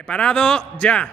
Preparado, ya.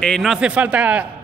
Eh, no hace falta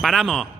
Paramos.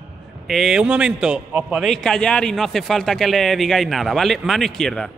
Eh, un momento, os podéis callar y no hace falta que le digáis nada, ¿vale? Mano izquierda.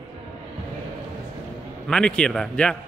Mano izquierda, ya.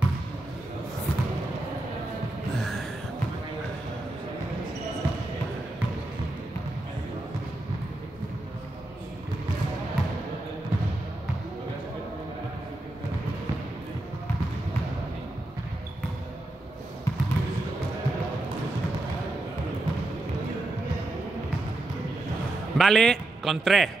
Vale, con tres.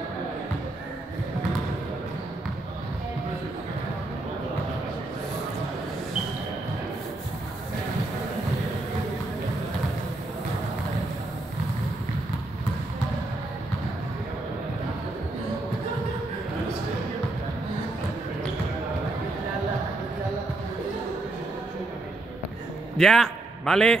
Ya, vale.